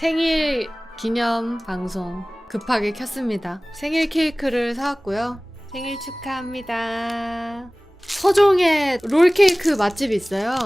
생일 기념 방송 급하게 켰습니다. 생일 케이크를 사왔고요. 생일 축하합니다. 서종에 롤케이크 맛집이 있어요.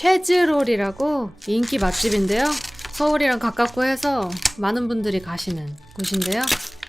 쉐즈롤이라고 인기 맛집인데요. 서울이랑 가깝고 해서 많은 분들이 가시는 곳인데요.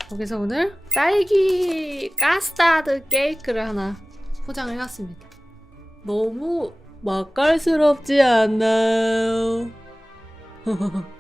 거기서 오늘 딸기 카스타드 케이크를 하나 포장을 해왔습니다. 너무 맛깔스럽지 않나요?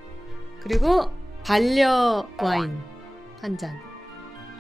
그리고 반려 와인 한 잔.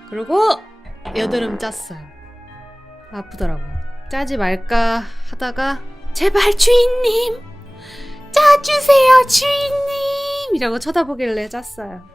그리고 여드름 짰어요. 아프더라고요. 짜지 말까 하다가 제발 주인님 짜주세요 주인님 이라고 쳐다보길래 짰어요.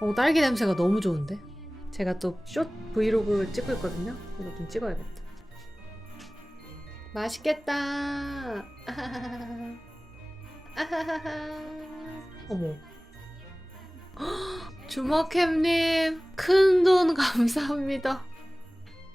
어, 딸기 냄새가 너무 좋은데? 제가 또 숏 브이로그 찍고 있거든요. 이거 좀 찍어야겠다. 맛있겠다. 아하하하. 어머. 주먹햄님 큰 돈 감사합니다.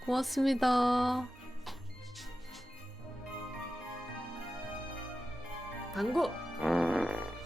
고맙습니다. 당구.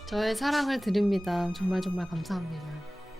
저의 사랑을 드립니다. 정말 정말 감사합니다.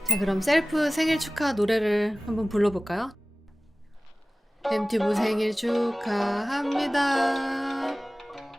자, 그럼 셀프 생일 축하 노래를 한번 불러볼까요? 햄튜브 생일 축하합니다.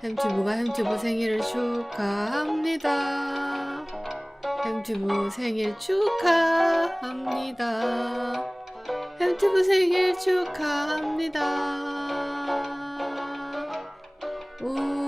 햄튜브가 햄튜브 생일을 축하합니다. 햄튜브 생일 축하합니다. 햄튜브 생일 축하합니다. 우.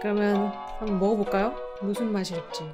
그러면 한번 먹어볼까요? 무슨 맛일지.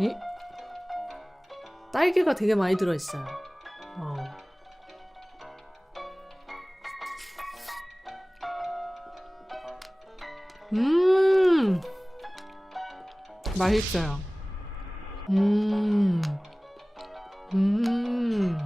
이? 딸기가 되게 많이 들어있어요. 어. 음, 맛있어요. 음, 음.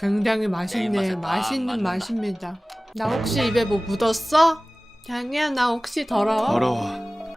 굉장히 맛있네. 맛있는. 맛입니다. 나 혹시 입에 뭐 묻었어? 장이야, 나 혹시 더러워? 더러워.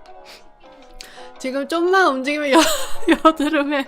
지금 좀만 움직이면 여, 여드름에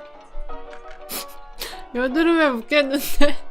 여드름에 묻겠는데.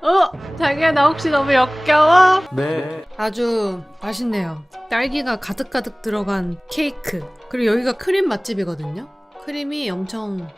어, 자기야, 나 혹시 너무 역겨워? 네. 아주 맛있네요. 딸기가 가득가득 들어간 케이크. 그리고 여기가 크림 맛집이거든요. 크림이 엄청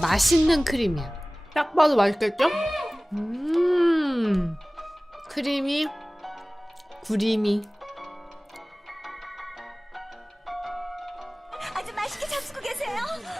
맛있는 크림이야. 딱 봐도 맛있겠죠? 음, 크림이 구림이 아주 맛있게 잡수고 계세요.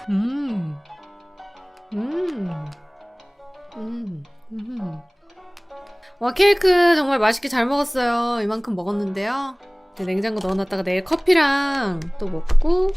음, 음, 음, 음. 와 케이크 정말 맛있게 잘 먹었어요. 이만큼 먹었는데요. 냉장고 넣어놨다가 내일 커피랑 또 먹고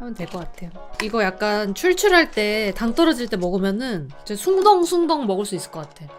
하면 될 것 같아요. 이거 약간 출출할 때 당 떨어질 때 먹으면은 숭덩숭덩 먹을 수 있을 것 같아.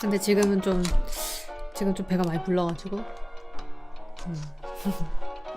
근데 지금은 좀 지금 좀 배가 많이 불러가지고. 음.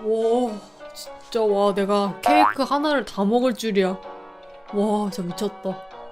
와 진짜 와 내가 케이크 하나를 다 먹을 줄이야. 와 진짜 미쳤다.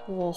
와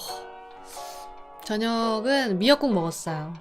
저녁은 미역국 먹었어요.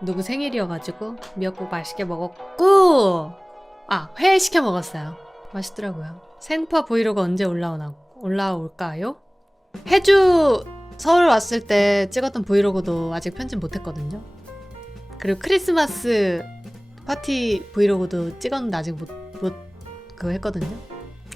누구 생일이어가지고 미역국 맛있게 먹었고 아 회 시켜 먹었어요. 맛있더라고요. 생파 브이로그 언제 올라오나 올라올까요? 해주 서울 왔을 때 찍었던 브이로그도 아직 편집 못했거든요. 그리고 크리스마스 파티 브이로그도 찍었는데 아직 못, 못 그거 했거든요.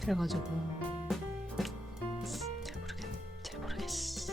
그래가지고 잘 모르겠 잘 모르겠어.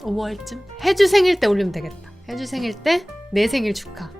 5월쯤 해주 생일 때 올리면 되겠다. 해주 생일 때 내 생일 축하.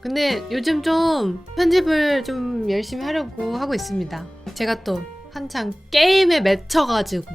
근데 요즘 좀 편집을 좀 열심히 하려고 하고 있습니다. 제가 또 한창 게임에 맺혀가지고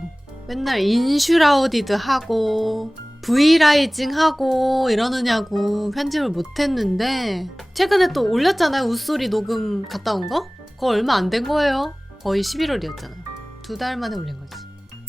맨날 인슈라우디드 하고 브이라이징 하고 이러느냐고 편집을 못했는데 최근에 또 올렸잖아요. 웃소리 녹음 갔다 온 거? 그거 얼마 안 된 거예요. 거의 11월이었잖아요 두 달 만에 올린 거지.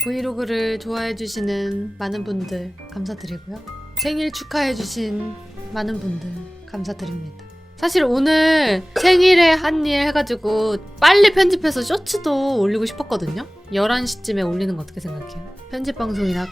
브이로그를 좋아해주시는 많은 분들 감사드리고요. 생일 축하해주신 많은 분들 감사드립니다 사실 오늘 생일에 한 일 해가지고 빨리 편집해서 쇼츠도 올리고 싶었거든요? 11시쯤에 올리는 거 어떻게 생각해요? 편집 방송이나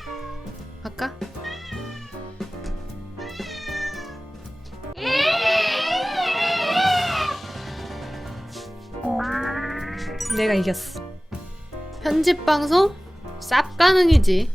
할까? 내가 이겼어. 편집 방송? 쌉 가능이지.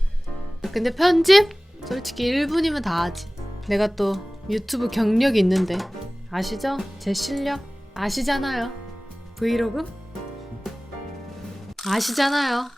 근데 편집? 솔직히 1분이면 다 하지. 내가 또 유튜브 경력이 있는데. 아시죠? 제 실력 아시잖아요. 브이로그 아시잖아요.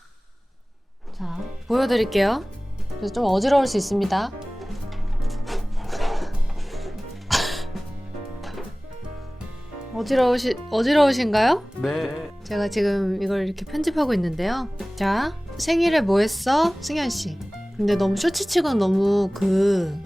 자 보여드릴게요. 그래서 좀 어지러울 수 있습니다. 어지러우시 어지러우신가요? 네. 제가 지금 이걸 이렇게 편집하고 있는데요. 자, 생일에 뭐 했어? 승현 씨. 근데 너무 쇼츠치고는 너무 그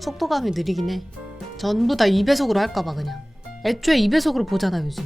속도감이 느리긴 해. 전부 다 2배속으로 할까봐 그냥. 애초에 2배속으로 보잖아 요즘.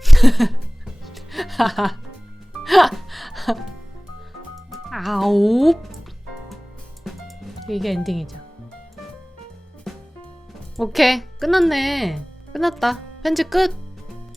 아홉. 이게 엔딩이죠. 오케이 끝났네. 끝났다. 편집 끝.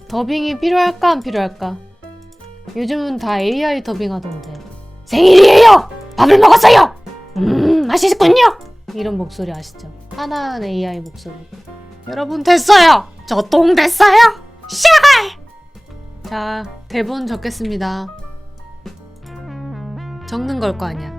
더빙이 필요할까 안 필요할까? 요즘은 다 AI 더빙하던데. 생일이에요. 밥을 먹었어요. 음 맛있군요. 이런 목소리 아시죠? 하나한 AI 목소리. 여러분 됐어요. 저 똥 됐어요. 샤갈. 자 대본 적겠습니다. 적는 걸 거 아니야.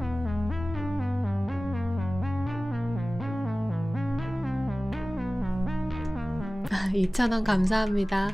아, 2,000원 감사합니다.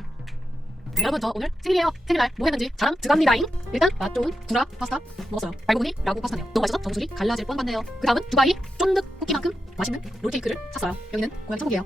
여러분 저 오늘 생일이에요. 생일날 뭐 했는지 자랑 들어갑니다잉. 일단 맛 좋은 구라 파스타 먹었어요. 알고 보니 라구 파스타네요. 너무 맛있어서 정수리 갈라질 뻔봤네요. 그 다음은 두바이 쫀득 쿠키만큼 맛있는 롤케이크를 샀어요. 여기는 고향 천국이에요.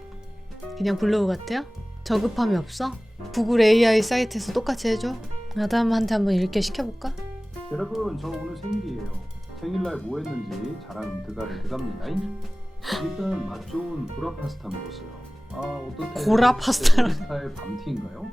그냥 블로그 같아요? 저급함이 없어? 구글 AI 사이트에서 똑같이 해줘. 아담한테 한번 읽게 시켜볼까? 여러분 저 오늘 생일이에요. 생일날 뭐 했는지 자랑 드가를 드갑니다. 일단 맛 좋은 보라 파스타 먹었어요. 아 어떻게 고라 파스타를. 스타일 밤티인가요?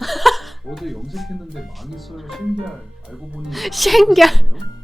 어제 염색했는데 망했어요. 신기할 알고 보니 신기할.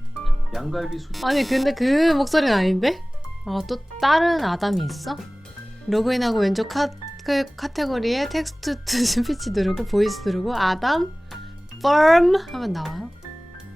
양갈비 수 아니 근데 그 목소리는 아닌데? 아또 다른 아담이 있어? 로그인하고 왼쪽 카, 그 카테고리에 텍스트 투 스피치 누르고 보이스 누르고 아담 firm 하면 나와요.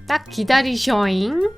딱 기다리쇼잉.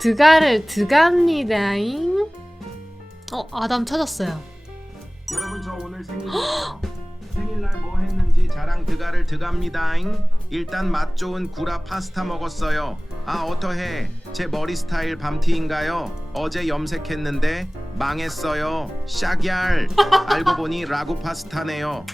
드가를 드갑니다잉. 어 아담 찾았어요. 여러분 저 오늘 생일이에요. 생일날 뭐 했는지 자랑 드가를 드갑니다잉. 일단 맛 좋은 구라 파스타 먹었어요. 아 어떠해? 제 머리 스타일 밤티인가요? 어제 염색했는데 망했어요. 샤기알. 알고 보니 라구 파스타네요.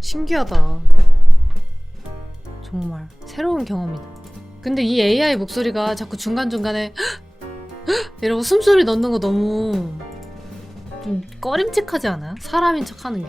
신기하다. 정말 새로운 경험이다. 근데 이 AI 목소리가 자꾸 중간중간에 이러고 숨소리 넣는 거 너무 좀 꺼림칙하지 않아요? 사람인 척 하는 게?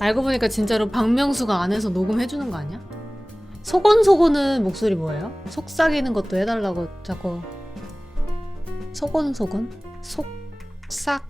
알고 보니까 진짜로 박명수가 안에서 녹음해주는 거 아니야? 소곤소곤은 목소리 뭐예요? 속삭이는 것도 해달라고 자꾸 소곤소곤? 속삭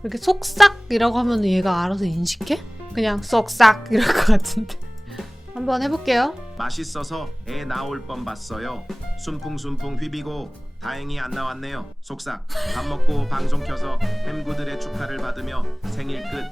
그렇게 속삭이라고 하면 얘가 알아서 인식해? 그냥 쏙싹 이럴 것 같은데 한번 해볼게요 맛있어서 애 나올 뻔 봤어요. 순풍순풍 휘비고 다행히 안 나왔네요. 속삭. 밥 먹고 방송 켜서 햄구들의 축하를 받으며 생일 끝.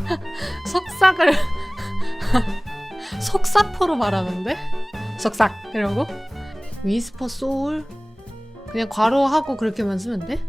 속삭을 속사포로 말하는데 속삭 이러고 위스퍼 소울 그냥 괄호하고 그렇게만 쓰면 돼?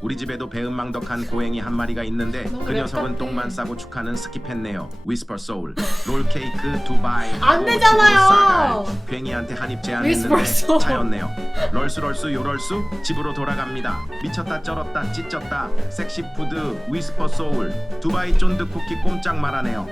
우리 집에도 배은망덕한 고양이 한 마리가 있는데 그 녀석은. 똥만 싸고 축하는 스킵했네요. 위스퍼 소울 롤케이크 두바이 안 되잖아요. 괜히한테 한입 제안했는데 소울. 차였네요. rol수rol수 요럴수 집으로 돌아갑니다. 미쳤다 쩔었다 찢졌다 섹시푸드 위스퍼 소울 두바이 쫀득 쿠키 꼼짝 말하네요.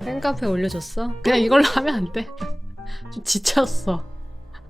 팬카페 올려줬어? 그냥 이걸로 하면 안 돼? 좀 지쳤어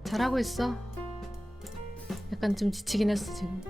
잘하고 있어 약간 좀 지치긴 했어 지금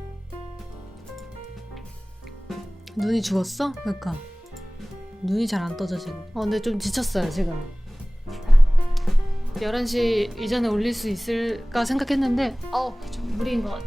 눈이 죽었어? 그러니까 눈이 잘 안 떠져 지금 어 근데 좀 지쳤어요 지금 11시 이전에 올릴 수 있을까 생각했는데 어좀 무리인 것 같아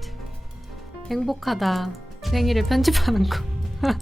행복하다 생일을 편집하는 거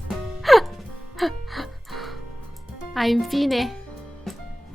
I'm fine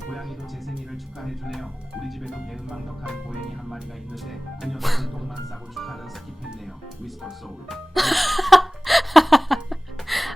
고양이도 제 생일을 축하해주네요. 우리 집에도 배은망덕한 고양이 한 마리가 있는데 그 녀석은 똥만 싸고 축하는 스킵했네요. 위스퍼 소울.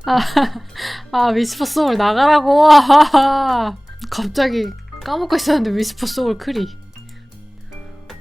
아 위스퍼 소울 나가라고. 갑자기 까먹고 있었는데 위스퍼 소울 크리.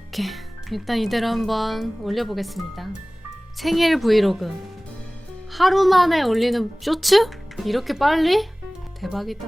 오케이. 일단 이대로 한번 올려보겠습니다. 생일 브이로그. 하루 만에 올리는 쇼츠? 이렇게 빨리? 대박이다.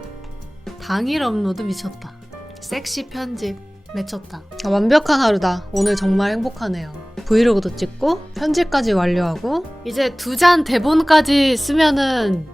당일 업로드 미쳤다. 섹시 편집. 미쳤다. 아, 완벽한 하루다. 오늘 정말 행복하네요 브이로그도 찍고 편집까지 완료하고 이제 두 잔 대본까지 쓰면은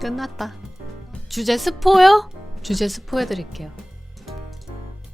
끝났다 주제 스포요? 주제 스포 해드릴게요.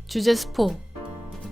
주제 스포.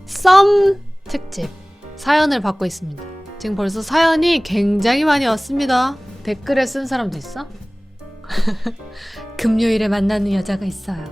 썸 특집. 사연을 받고 있습니다. 지금 벌써 사연이 굉장히 많이 왔습니다. 댓글에 쓴 사람도 있어? 금요일에 만나는 여자가 있어요.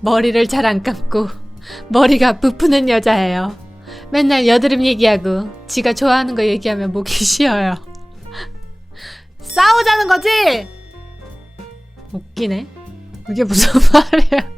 머리를 잘 안 감고 머리가 부푸는 여자예요. 맨날 여드름 얘기하고 지가 좋아하는 거 얘기하면 목이 쉬어요. 싸우자는 거지? 웃기네. 이게 무슨 말이야?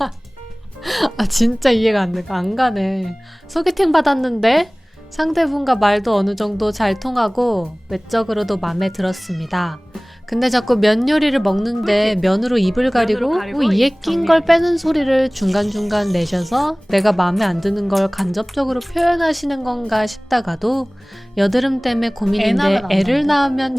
아 진짜 이해가 안 돼. 안 가네. 소개팅 받았는데 상대분과 말도 어느 정도 잘 통하고 외적으로도 마음에 들었습니다. 근데 자꾸 면 요리를 먹는데 면으로 입을 가리고 뭐 이에 입 낀. 걸 빼는 소리를 중간중간 내셔서 내가 마음에 안 드는 걸 간접적으로 표현하시는 건가 싶다가도 여드름 때문에 고민인데 애를? 낳으면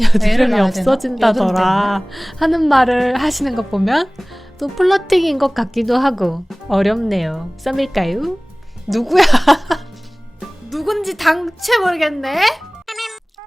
여드름이? 없어진다더라 하는 말을 하시는 거 보면 또 플러팅인 것 같기도 하고 어렵네요. 썸일까요? 누구야? 누군지 당최 모르겠네.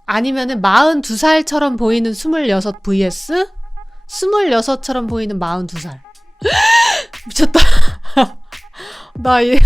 아니면은 42살처럼 보이는 26 vs 26처럼 보이는 42살. 미쳤다. 나, 이,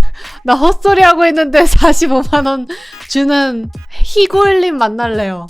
나 헛소리 하고 있는데 45만원 주는 희고일님 만날래요.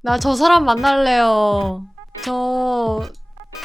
나 저 사람 만날래요. 저,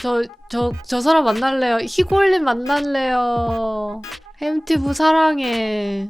저, 저, 저 사람 만날래요. 희고일님 만날래요. 햄티브 사랑해.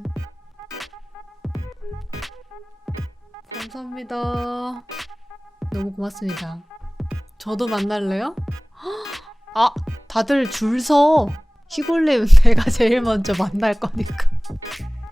감사합니다. 너무 고맙습니다. 저도 만날래요? 아, 다들 줄 서. 희골님 내가 제일 먼저 만날 거니까.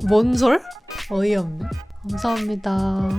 뭔 솔? 어이없네. 감사합니다.